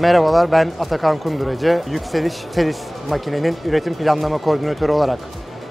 Merhabalar ben Atakan Kunduracı. Yükseliş Telis makinenin üretim planlama koordinatörü olarak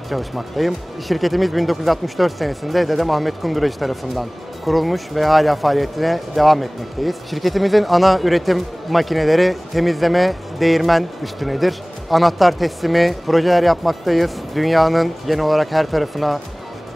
çalışmaktayım. Şirketimiz 1964 senesinde dedem Ahmet Kunduracı tarafından kurulmuş ve hala faaliyetine devam etmekteyiz. Şirketimizin ana üretim makineleri temizleme, değirmen üstünedir. Anahtar teslimi projeler yapmaktayız. Dünyanın genel olarak her tarafına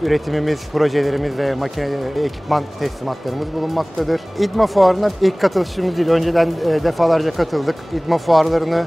üretimimiz, projelerimiz ve makine ekipman teslimatlarımız bulunmaktadır. İDMA fuarına ilk katılışımız değil, önceden e, defalarca katıldık. İDMA fuarlarını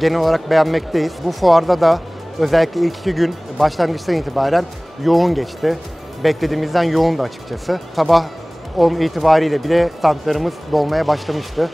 genel olarak beğenmekteyiz. Bu fuarda da özellikle ilk iki gün başlangıçtan itibaren yoğun geçti. Beklediğimizden yoğundu açıkçası. Sabah 10 itibariyle bile standlarımız dolmaya başlamıştı.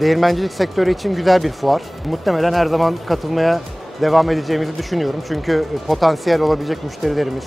Değirmencilik sektörü için güzel bir fuar. Muhtemelen her zaman katılmaya devam edeceğimizi düşünüyorum. Çünkü potansiyel olabilecek müşterilerimiz,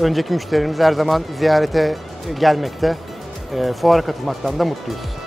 önceki müşterilerimiz her zaman ziyarete gelmekte. E, Fuara katılmaktan da mutluyuz.